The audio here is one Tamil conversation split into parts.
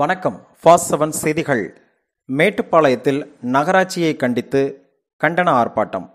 வணக்கம். ஃபாஸ்ட் செவன் செய்திகள். மேட்டுப்பாளையத்தில் நகராட்சியை கண்டித்து கண்டன ஆர்ப்பாட்டம்.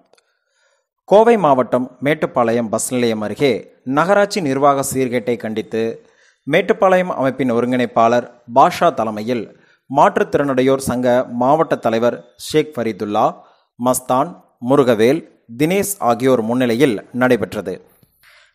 கோவை மாவட்டம் மேட்டுப்பாளையம் பஸ் நிலையம் அருகே நகராட்சி நிர்வாக சீர்கேட்டை கண்டித்து மேட்டுப்பாளையம் அமைப்பின் ஒருங்கிணைப்பாளர் பாஷா தலைமையில் மாற்றுத்திறனுடையோர் சங்க மாவட்ட தலைவர் ஷேக் ஃபரீதுல்லா மஸ்தான் முருகவேல் தினேஷ் ஆகியோர் முன்னிலையில் நடைபெற்றது.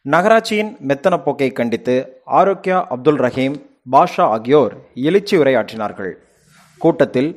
நகராட்சியின் மெத்தனப்போக்கை கண்டித்து ஆரோக்கியா அப்துல் ரஹீம் பாஷா ஆகியோர் எழுச்சி உரையாற்றினார்கள். கூட்டத்தில்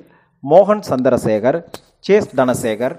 மோகன் சந்திரசேகர் சேஸ் தனசேகர்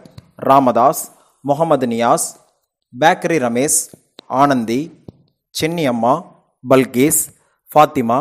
ராமதாஸ் முகமது நியாஸ் பேக்கரி ரமேஷ் ஆனந்தி சென்னியம்மா பல்கேஸ் ஃபாத்திமா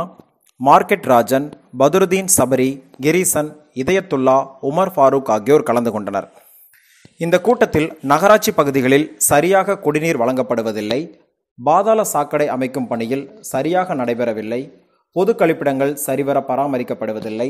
மார்க்கெட் ராஜன் பதுருதீன் சபரி கிரீசன் இதயத்துல்லா உமர் ஃபாரூக் ஆகியோர் கலந்து கொண்டனர். இந்த கூட்டத்தில் நகராட்சி பகுதிகளில் சரியாக குடிநீர் வழங்கப்படுவதில்லை. பாதாள சாக்கடை அமைக்கும் பணியில் சரியாக நடைபெறவில்லை. பொது கழிப்பிடங்கள் சரிவர பராமரிக்கப்படுவதில்லை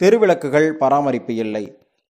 தெருவிளக்குகள் பராமரிப்பு இல்லை.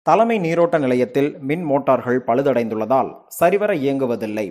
தலைமை நீரோட்ட நிலையத்தில் மின் மோட்டார்கள் பழுதடைந்துள்ளதால் சரிவர இயங்குவதில்லை.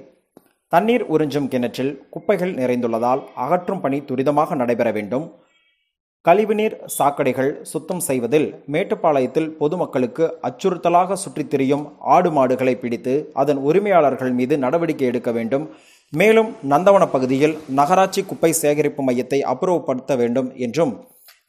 தண்ணீர் உறிஞ்சும் கிணற்றில் குப்பைகள் நிறைந்துள்ளதால் அகற்றும் பணி துரிதமாக நடைபெற வேண்டும். கழிவுநீர் சாக்கடைகள் சுத்தம் செய்வதில் மேட்டுப்பாளையத்தில் பொதுமக்களுக்கு அச்சுறுத்தலாக சுற்றித் திரியும் ஆடு மாடுகளை பிடித்து அதன் உரிமையாளர்கள் மீது நடவடிக்கை எடுக்க வேண்டும். மேலும் நந்தவன பகுதியில் நகராட்சி குப்பை சேகரிப்பு மையத்தை அப்புறப்படுத்த வேண்டும் என்றும்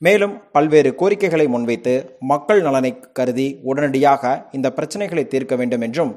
மேலும் பல்வேறு கோரிக்கைகளை முன்வைத்து மக்கள் நலனை கருதி உடனடியாக இந்த பிரச்சனைகளை தீர்க்க வேண்டும் என்றும்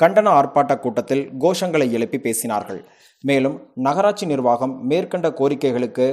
கண்டன ஆர்ப்பாட்ட கூட்டத்தில் கோஷங்களை எழுப்பி பேசினார்கள். மேலும் நகராட்சி நிர்வாகம் மேற்கண்ட கோரிக்கைகளுக்கு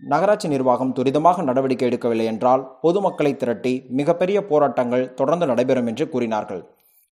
நகராட்சி நிர்வாகம் துரிதமாக நடவடிக்கை எடுக்கவில்லை என்றால் பொதுமக்களை திரட்டி மிகப்பெரிய போராட்டங்கள் தொடர்ந்து நடைபெறும் என்று கூறினார்கள்.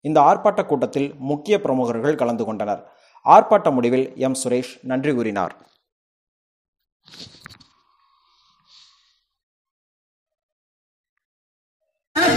இந்த ஆர்ப்பாட்ட கூட்டத்தில் முக்கிய பிரமுகர்கள் கலந்து கொண்டனர். ஆர்ப்பாட்ட முடிவில் எம். சுரேஷ் நன்றி கூறினார்.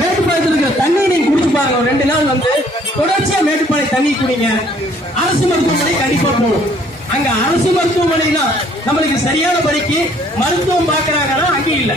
மேட்டுப்பாளையத்தில் இருக்கிற தண்ணி நீங்க குடிச்சு ஒரு ரெண்டு நாள் வந்து தொடர்ச்சியா மேட்டுப்பாளையம் தண்ணி குடிங்க. அரசு மருத்துவமனை கண்டிப்பா போகணும் அங்க அரசு மருத்துவமனை நம்மளுக்கு சரியான படிக்கு மருத்துவம் பாக்குறாங்கன்னா அங்க இல்ல.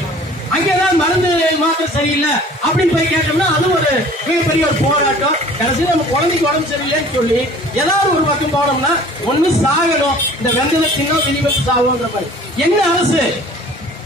அங்கேதான் மருந்து மாத்திரம் சரியில்லை அப்படின்னு போய் கேட்டோம்னா அது ஒரு மிகப்பெரிய ஒரு போராட்டம். கடைசி நம்ம குழந்தைக்கு உடம்பு சரியில்லைன்னு சொல்லி ஏதாவது ஒரு பக்கம் போனோம்னா ஒண்ணு சாகணும். இந்த வெந்தல தின்னும் வெளிவந்து சாகுன்ற மாதிரி. என்ன அரசு?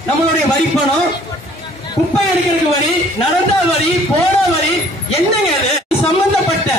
நம்மளுடைய வரி பணம் குப்பை எடுக்கிறதுக்கு வரி நடந்தா வரி போன வரி என்னங்க அது? சம்பந்தப்பட்ட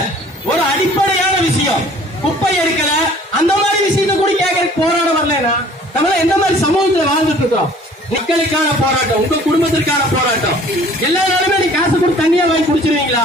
ஒரு அடிப்படையான விஷயம். குப்பை எடுக்கல அந்த மாதிரி விஷயத்தை கூட கேட்கறதுக்கு போராட வரலன்னா நம்ம எந்த மாதிரி சமூகத்துல வாழ்ந்துட்டு இருக்கிறோம் மக்களுக்கான போராட்டம் உங்க குடும்பத்திற்கான போராட்டம். எல்லா நாளுமே நீ காசு கொடுத்து தண்ணியா வாங்கி குடிச்சிருவீங்களா?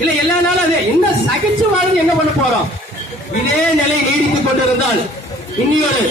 இல்ல எல்லா நாளும் அதே. என்ன சகிச்சு வாழ்ந்து என்ன பண்ண போறோம்? இதே நிலை நீடித்துக் கொண்டிருந்தால் இன்னியொரு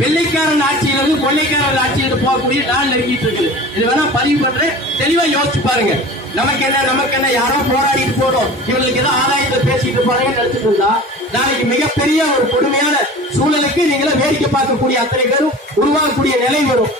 வெள்ளைக்காரன் ஆட்சியிலிருந்து கொள்ளைக்காரன் ஆட்சியிலிருந்து போகக்கூடிய நாள் நெருங்கிட்டு இருக்குது. இது வேணா பதிவு பண்றேன். தெளிவா யோசிச்சு பாருங்க. நமக்கு என்ன நமக்கு என்ன யாரோ போராடிட்டு போறோம் இவங்களுக்கு ஏதோ ஆதாயத்தை பேசிட்டு போறாங்க நினைச்சிட்டு இருந்தா நாளைக்கு மிகப்பெரிய ஒரு கொடுமையான சூழலுக்கு நீங்கள வேடிக்கை பார்க்கக்கூடிய அத்தனை பேரும் உருவாகக்கூடிய நிலை வரும்.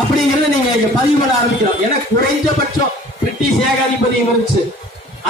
அப்படிங்கறத நீங்க இங்க பதிவு பண்ண ஆரம்பிக்கிறோம். ஏன்னா குறைஞ்சபட்சம் பிரிட்டிஷ் ஏகாதிபதியம் இருந்துச்சு.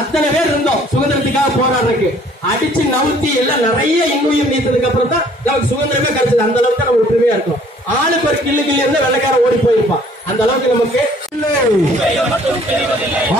அத்தனை பேர் இருந்தோம். சுதந்திரத்துக்காக போராடுறதுக்கு. அடிச்சு நவுத்தி எல்லாம் நிறைய இன்னுயிர் நீத்ததுக்கு அப்புறம் தான் நமக்கு சுதந்திரமே கிடைச்சது. அந்த அளவுக்கு நம்ம ஒற்றுமையா இருக்கோம். ஆளுக்கு ஒரு கிள்ளு கிள்ளி இருந்தா வெள்ளக்காரன் ஓடி போயிருப்பான். அந்த அளவுக்கு நமக்கு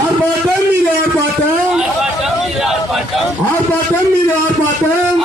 ஆர்ப்பாட்டம் மீது ஆர்ப்பாட்டம். ஆர்ப்பாட்டம் மீது ஆர்ப்பாட்டம்.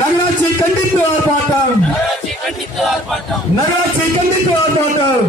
நகராட்சியை கண்டித்து ஆர்ப்பாட்டம். நகராட்சி கண்டித்து ஆர்ப்பாட்டம்.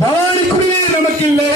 பவானி குடிநீர் நமக்கு இல்லை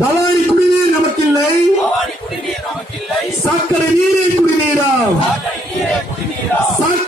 பவானி குடிநீர் நமக்கு இல்லை சாக்கடை நீரே குடிநீரா? சாக்கடை